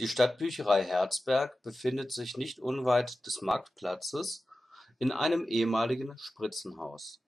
Die Stadtbücherei Herzberg befindet sich nicht unweit des Marktplatzes in einem ehemaligen Spritzenhaus.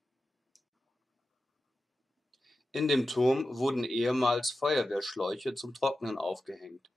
In dem Turm wurden ehemals Feuerwehrschläuche zum Trocknen aufgehängt.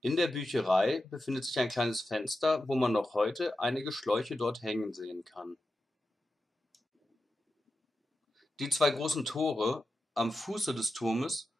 In der Bücherei befindet sich ein kleines Fenster, wo man noch heute einige Schläuche dort hängen sehen kann. Die zwei großen Tore am Fuße des Turmes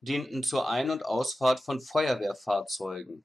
dienten zur Ein und Ausfahrt von Feuerwehrfahrzeugen,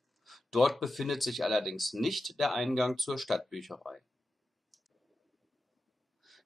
dort befindet sich allerdings nicht der Eingang zur Stadtbücherei.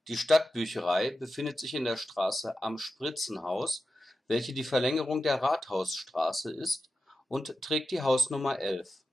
Die Stadtbücherei befindet sich in der Straße Am Spritzenhaus, welche die Verlängerung der Rathausstraße ist und trägt die Hausnummer 11.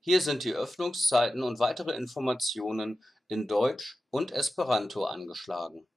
Hier sind die Öffnungszeiten und weitere Informationen in Deutsch und Esperanto angeschlagen.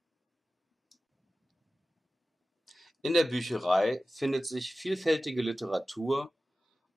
In der Bücherei findet sich vielfältige Literatur,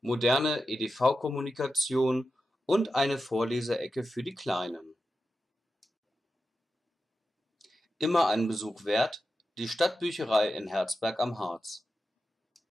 moderne EDV-Kommunikation und eine Vorleseecke für die Kleinen. Immer ein Besuch wert: die Stadtbücherei in Herzberg am Harz